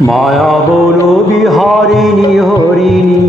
মায়া বন বিহারিণী হরিণী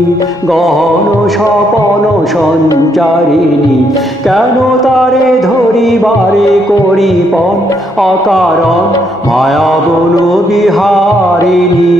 গহন স্বপন সঞ্চারিণী, কেন তারে ধরি ধরিবারে করিপন অকারণ মায়া বন বিহারিণী?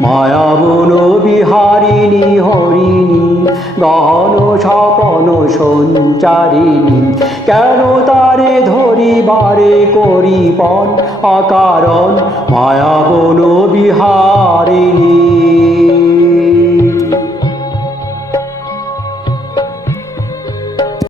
মায়াবন বিহারিণী হরিণী, গহন স্বপন সঞ্চারিণী, কেন তারে ধরি বারে ধরিবারে করিপন অকারণ মায়াবন বিহারিণী?